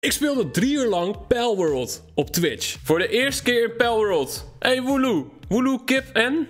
Ik speelde drie uur lang Palworld op Twitch. Voor de eerste keer in Palworld. Hey Wooloo. Wooloo, kip en...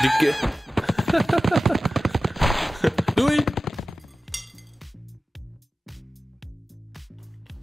Die kip... Doei.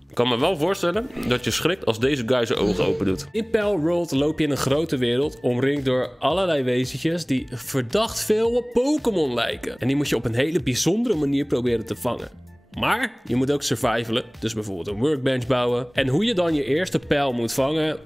Ik kan me wel voorstellen dat je schrikt als deze guy zijn ogen open doet. In Palworld loop je in een grote wereld omringd door allerlei wezentjes die verdacht veel op Pokémon lijken. En die moet je op een hele bijzondere manier proberen te vangen. Maar je moet ook survivalen, dus bijvoorbeeld een workbench bouwen. En hoe je dan je eerste pijl moet vangen,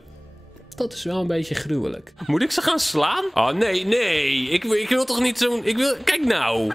dat is wel een beetje gruwelijk. Moet ik ze gaan slaan? Oh nee, nee. Ik, ik wil toch niet zo'n... Ik wil... Kijk nou.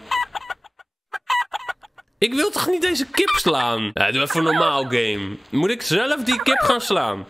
Ik wil toch niet deze kip slaan? Ja, doe even normaal game. Moet ik zelf die kip gaan slaan?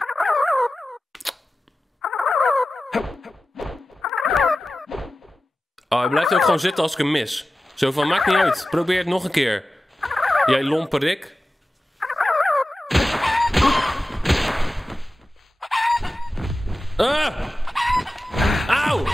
Oh, hij blijft ook gewoon zitten als ik hem mis. Zo van, maakt niet uit. Probeer het nog een keer. Jij lompe Rick. Ah! Auw!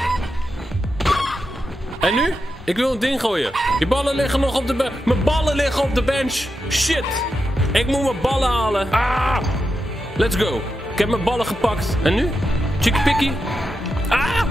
En nu? Ik wil een ding gooien. Die ballen liggen nog op de bench. Mijn ballen liggen op de bench. Shit. Ik moet mijn ballen halen. Ah! Let's go. Ik heb mijn ballen gepakt. En nu? Chicky picky. Ah!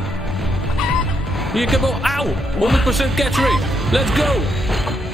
Hier, ik heb al... Auw! 100% catch rate. Let's go.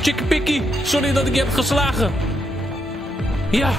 Chicky picky. Sorry dat ik je heb geslagen. Ja.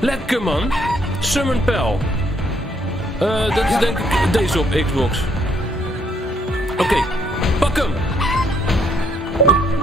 Lekker man. Summon Pel. Uh, dat is denk ik deze op Xbox. Oké, pak hem.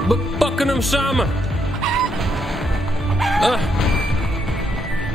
We, pakken hem samen. Uh.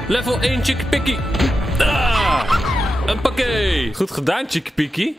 Level 1 Chicky Picky. Ah. Een pakket. Goed gedaan, Chicky Picky.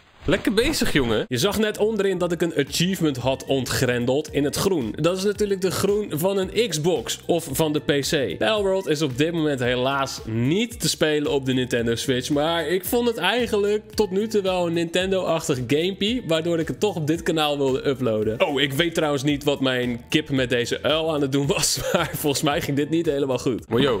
Lekker bezig, jongen. Je zag net onderin dat ik een achievement had ontgrendeld in het groen. Dat is natuurlijk de groen van een Xbox of van de PC. Palworld is op dit moment helaas niet te spelen op de Nintendo Switch. Maar ik vond het eigenlijk tot nu toe wel een Nintendo-achtig gamepie. Waardoor ik het toch op dit kanaal wilde uploaden. Oh, ik weet trouwens niet wat mijn kip met deze uil aan het doen was. Maar volgens mij ging dit niet helemaal goed. Maar yo,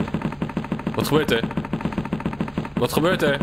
wat gebeurt er? Wat gebeurt er?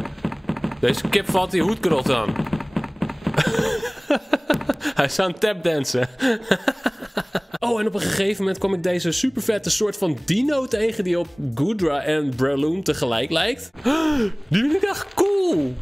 Deze kip valt die hoedkrot aan. Hij is aan tapdansen. oh, en op een gegeven moment kwam ik deze super vette soort van dino tegen die op Goodra en Breloom tegelijk lijkt. Die vind ik echt cool.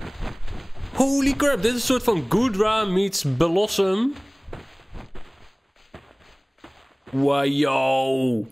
Holy crap, dit is een soort van Goodra meets Blossom. Wow.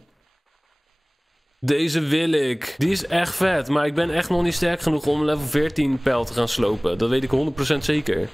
Deze wil ik. Die is echt vet, maar ik ben echt nog niet sterk genoeg om level 14 pijl te gaan slopen. Dat weet ik 100% zeker.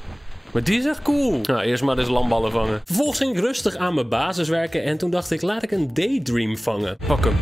Maar die is echt cool. Nou, eerst maar eens landballen vangen. Vervolgens ging ik rustig aan mijn basis werken. En toen dacht ik, laat ik een Daydream vangen. Pak hem.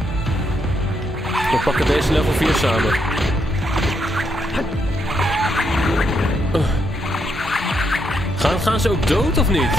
We pakken deze level 4 samen. Uh. Gaan, gaan ze ook dood of niet?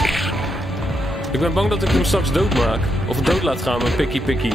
Ik ben bang dat ik hem straks dood maak. Of dood laat gaan met Pikky Pikky.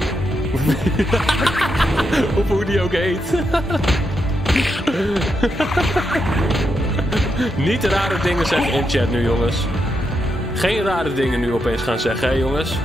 of hoe die ook heet. Niet rare dingen zeggen in chat nu, jongens. Geen rare dingen nu opeens gaan zeggen, hè, jongens.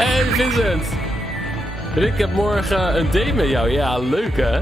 hey, Vincent. Ik heb morgen een date met jou. Ja, leuk, hè?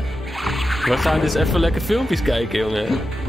We gaan dus even lekker filmpjes kijken, jongen.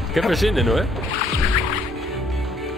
Ik heb er zin in, hoor.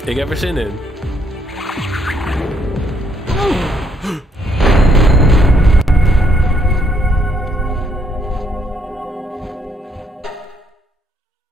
Ik heb er zin in.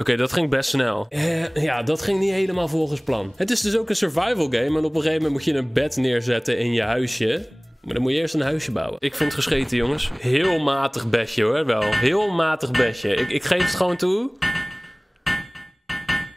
Oké, dat ging best snel. Uh, ja, dat ging niet helemaal volgens plan. Het is dus ook een survival game. En op een gegeven moment moet je een bed neerzetten in je huisje. Maar dan moet je eerst een huisje bouwen. Ik vind het gescheten, jongens. Heel matig bedje, hoor. Wel. Heel matig bedje. Ik, ik geef het gewoon toe.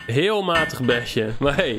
Heel matig bedje. Maar hé,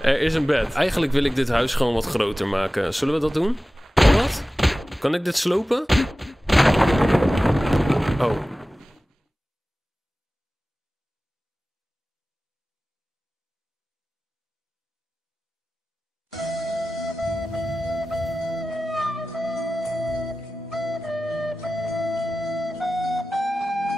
hey, er is een bed. Eigenlijk wil ik dit huis gewoon wat groter maken. Zullen we dat doen? Wat? Kan ik dit slopen? Oh.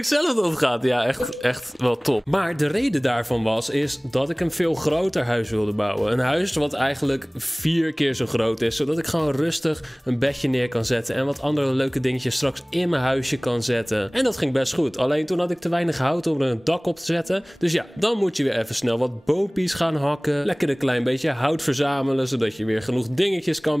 ik zelf dat gaat. Ja, echt, echt wel top. Maar de reden daarvan was, is dat ik een veel groter huis wilde bouwen. Een huis wat eigenlijk vier keer zo groot is. Zodat ik gewoon rustig een bedje neer kan zetten. En wat andere leuke dingetjes straks in mijn huisje kan zetten. En dat ging best goed. Alleen toen had ik te weinig hout om er een dak op te zetten. Dus ja, dan moet je weer even snel wat boompjes gaan hakken. Lekker een klein beetje hout verzamelen. Zodat je weer genoeg dingetjes kan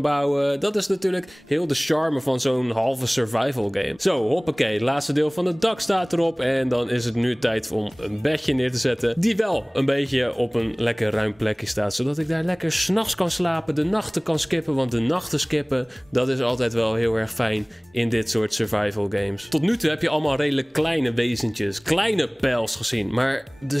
bouwen. Dat is natuurlijk heel de charme van zo'n halve survival game. Zo, hoppakee. Het laatste deel van het dak staat En dan is het nu tijd om een bedje neer te zetten. Die wel een beetje op een lekker ruim plekje staat. Zodat ik daar lekker s'nachts kan slapen. De nachten kan skippen. Want de nachten skippen, dat is altijd wel heel erg fijn in dit soort survival games. Tot nu toe heb je allemaal redelijk kleine wezentjes. Kleine pijls gezien. Maar er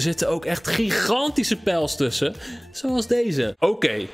zitten ook echt gigantische pijls tussen. Zoals deze. Oké.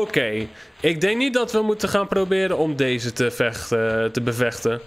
Oké. Ik denk niet dat we moeten gaan proberen om deze te, vechten, te bevechten.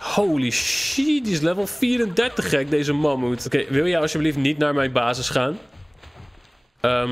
Holy shit, die is level 34 gek, deze mammoet. Oké, wil jij alsjeblieft niet naar mijn basis gaan? Ehm,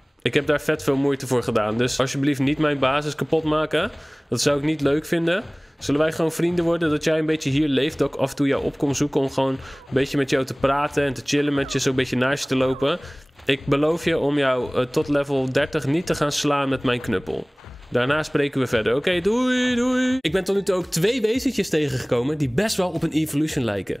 ik heb daar vet veel moeite voor gedaan. Dus alsjeblieft niet mijn basis kapot maken. Dat zou ik niet leuk vinden. Zullen wij gewoon vrienden worden? Dat jij een beetje hier leeft. Dat ik af en toe jou op kom zoeken om gewoon een beetje met jou te praten en te chillen met je. Zo'n beetje naast je te lopen. Ik beloof je om jou uh, tot level 30 niet te gaan slaan met mijn knuppel. Daarna spreken we verder. Oké, doei, doei. Ik ben tot nu toe ook twee wezentjes tegengekomen die best wel op een evolution lijken.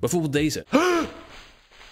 Bijvoorbeeld deze.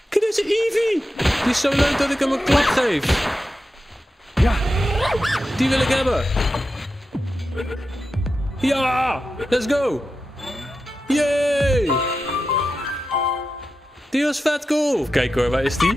Kijk deze Eevee. Die is zo leuk dat ik hem een klap geef. Ja. Die wil ik hebben. Ja, let's go. Yay. Die was vet cool. Kijk hoor, waar is die?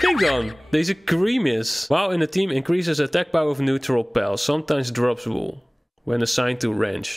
Kijk dan, deze cream is. Wow in a team increases attack power of neutral pals. Sometimes drops wool. When assigned to range.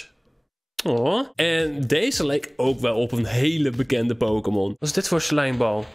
Oh. En deze leek ook wel op een hele bekende Pokémon. Wat is dit voor slijmbal?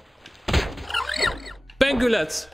Pengulet!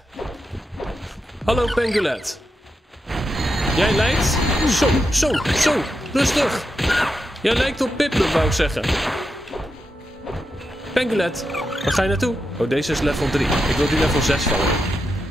Hallo Pengulet. Jij lijkt... Zo, zo, zo. Rustig. Jij lijkt op Piplup, wou ik zeggen. Pengulet. Waar ga je naartoe? Oh, deze is level 3. Ik wil die level 6 vangen.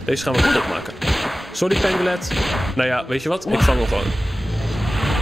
Deze gaan we kapot maken. Sorry, Pengulet. Nou ja, weet je wat? Ik vang hem gewoon.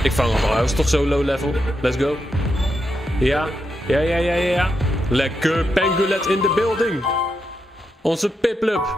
Ik vang hem gewoon. Hij is toch zo low level. Let's go. Ja. Ja, ja, ja, ja, ja. Lekker Pengulet in de building. Onze Piplup.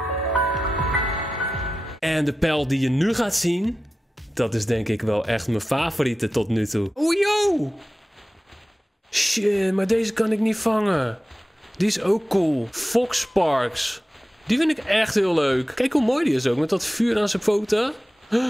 En de pijl die je nu gaat zien... Dat is denk ik wel echt mijn favoriete tot nu toe. Oeh, yo! Shit, maar deze kan ik niet vangen. Die is ook cool. Fox Sparks. Die vind ik echt heel leuk. Kijk hoe mooi die is ook, met dat vuur aan zijn foto.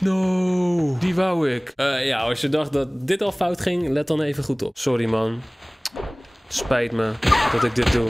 No, die wou ik. Uh, ja, als je dacht dat dit al fout ging, let dan even goed op. Sorry man. Spijt me dat ik dit doe.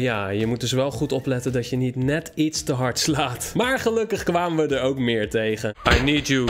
Ja, je moet dus wel goed opletten dat je niet net iets te hard slaat. Maar gelukkig kwamen we er ook meer tegen. I need you.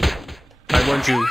I want you.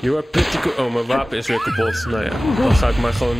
You are pretty cool. Oh, mijn wapen is weer kapot. Nou ja, dan ga ik maar gewoon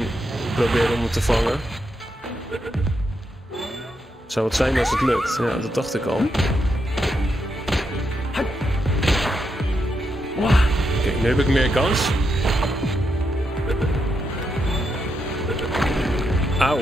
proberen om te vangen. Zou het zijn als het lukt? Ja, dat dacht ik al. Oké, nu heb ik meer kans. Auw.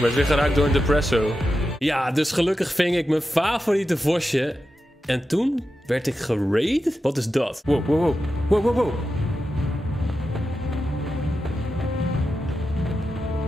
Werd weer geraakt door een depresso. Ja, dus gelukkig ving ik mijn favoriete vosje. En toen werd ik geraid? Wat is dat? Wow, wow, wow. Wow, wow, wow.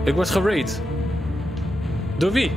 Ik word geraid. Door wie?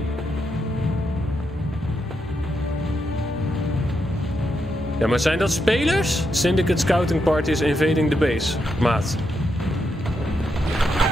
Ja, maar zijn dat spelers? Syndicate Scouting Party is invading the base. Maat.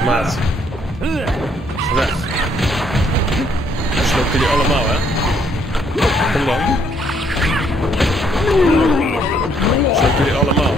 Maat. Weg. Jullie allemaal, hè? Kom dan. Slopen jullie allemaal.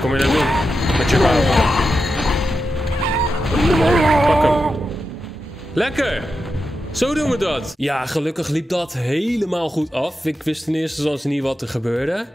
Kom je naar doen? Met je wapen. Pak hem. Lekker! Zo doen we dat. Ja, gelukkig liep dat helemaal goed af. Ik wist in eerste instantie niet wat er gebeurde.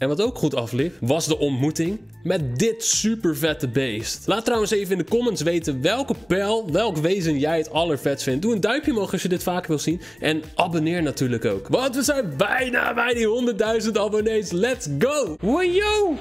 En wat ook goed afliep, was de ontmoeting met dit super vette beest. Laat trouwens even in de comments weten welke pijl, welk wezen jij het allervetst vindt. Doe een duimpje omhoog als je dit vaker wil zien. En abonneer natuurlijk ook. Want we zijn bijna bij die 100.000 abonnees. Let's go! Wow!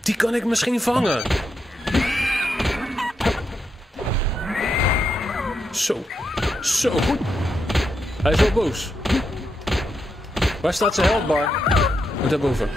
Die kan ik misschien vangen. Zo. Zo. Hij is wel boos. Waar staat zijn heldbar? Oh, daarboven.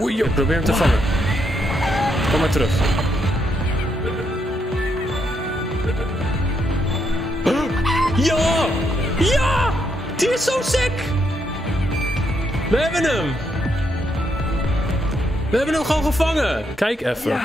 Oei, joh. Ik probeer hem te vangen. Kom maar terug. Ja! Ja! Die is zo sick! We hebben hem! We hebben hem gewoon gevangen! Kijk even.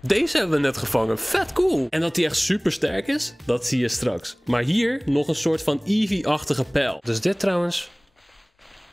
Deze hebben we net gevangen. Vet cool. En dat hij echt super sterk is, dat zie je straks. Maar hier nog een soort van Eevee-achtige pijl. Dus dit trouwens,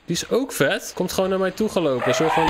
die is ook vet. Komt gewoon naar mij toe gelopen. Zo van,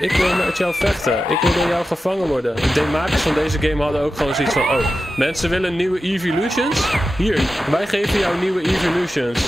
ik wil met jou vechten. Ik wil door jou gevangen worden. De makers van deze game hadden ook gewoon zoiets van... Oh, mensen willen nieuwe Evolutions? Hier, wij geven jou nieuwe Evolutions.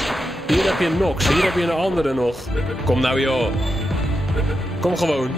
Hier heb je een Nox. Hier heb je een andere nog. Kom nou joh. Kom gewoon.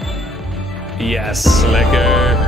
Yes, lekker.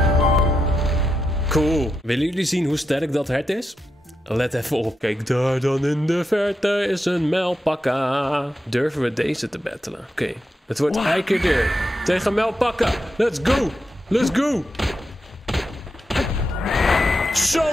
Cool. Willen jullie zien hoe sterk dat hert is? Let even op. Kijk, daar dan in de verte is een melpakka. Durven we deze te battelen? Oké. Het wordt wow. Eikerdeer tegen melpakka. Let's go. Let's go. Zo.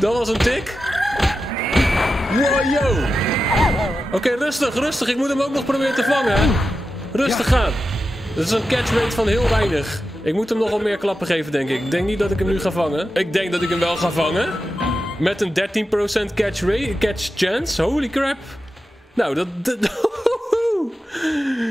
dat was een tik. Wow, yo. Oké, rustig, rustig. Ik moet hem ook nog proberen te vangen. Rustig gaan. Dat is een catch rate van heel weinig. Ik moet hem nogal meer klappen geven, denk ik. Ik denk niet dat ik hem nu ga vangen. Ik denk dat ik hem wel ga vangen. Met een 13% catch, rate, catch chance. Holy crap. Nou, dat... dat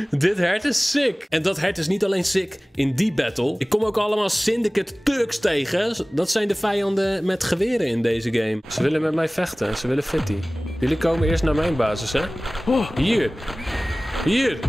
Dit hert is sick. En dat hert is niet alleen sick in die battle. Ik kom ook allemaal Syndicate Turks tegen. Dat zijn de vijanden met geweren in deze game. Ze willen met mij vechten. Ze willen fitty. Jullie komen eerst naar mijn basis, hè? Oh, hier. Hier.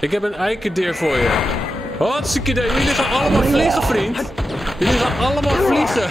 Ik heb een eikendeer voor je. Hartstikke idee. Jullie gaan allemaal vliegen, vriend. Jullie gaan allemaal vliegen.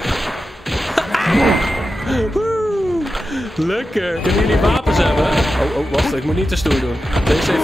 Lekker. Kunnen jullie wapens hebben? Oh, oh, wacht. Ik moet niet te stoer doen. Deze heeft.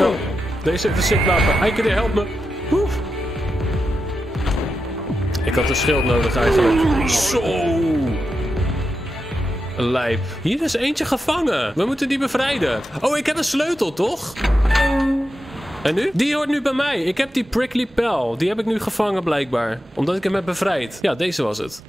Deze heeft een sick wapen. Eikendeer, help me. Ik had een schild nodig eigenlijk. Zo. Lijp. Hier is eentje gevangen. We moeten die bevrijden. Oh, ik heb een sleutel, toch? En nu? Die hoort nu bij mij. Ik heb die prickly pal. Die heb ik nu gevangen blijkbaar. Omdat ik hem heb bevrijd. Ja, deze was het.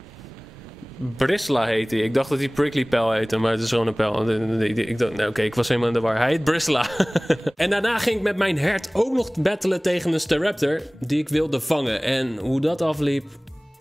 Brisla heet hij. Ik dacht dat hij prickly pal heette, maar het is gewoon een pijl. Ik dacht, nou, oké, ik was helemaal in de war. Hij heet Brisla. en daarna ging ik met mijn hert ook nog battelen tegen een Staraptor die ik wilde vangen. En hoe dat afliep,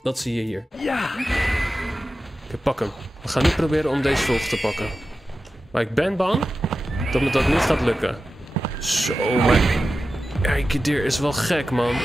dat zie je hier. Ja! Ik pak hem. We gaan nu proberen om deze vogel te pakken. Maar ik ben bang dat me dat niet gaat lukken. Zo, maar... Eikendeer is wel gek, man.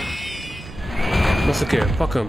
Nog een keer, pak hem.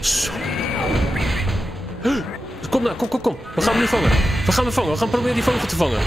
Zo. Kom nou, kom, kom, kom. We gaan hem nu vangen. We gaan hem vangen. We gaan proberen die vogel te vangen.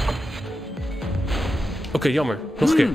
Oké, jammer. Nog een keer.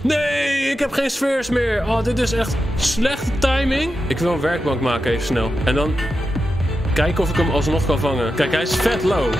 Nee, ik heb geen sfeers meer. Oh, dit is echt slechte timing. Ik wil een werkbank maken even snel. En dan kijken of ik hem alsnog kan vangen. Kijk, hij is vet low.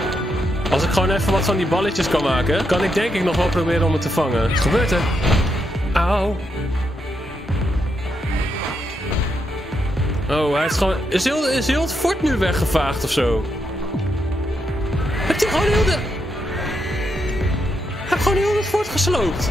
Als ik gewoon even wat van die balletjes kan maken, kan ik denk ik nog wel proberen om het te vangen. Wat gebeurt er? Auw. Oh, hij is gewoon... Is heel, is heel het fort nu weggevaagd of zo? Heeft hij gewoon heel de... Heeft gewoon heel het fort gesloopt.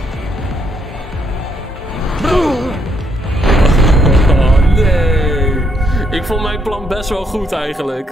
Oh, nee. Ik vond mijn plan best wel goed eigenlijk.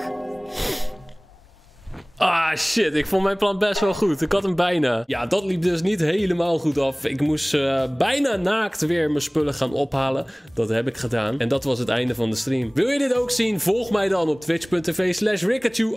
Ah shit, ik vond mijn plan best wel goed. Ik had hem bijna. Ja, dat liep dus niet helemaal goed af. Ik moest uh, bijna naakt weer mijn spullen gaan ophalen. Dat heb ik gedaan. En dat was het einde van de stream. Wil je dit ook zien? Volg mij dan op twitch.tv slash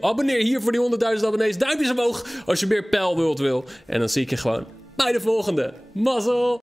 Abonneer hier voor die 100.000 abonnees. Duimpjes omhoog als je meer pijl wilt wil. En dan zie ik je gewoon bij de volgende. Mazzel!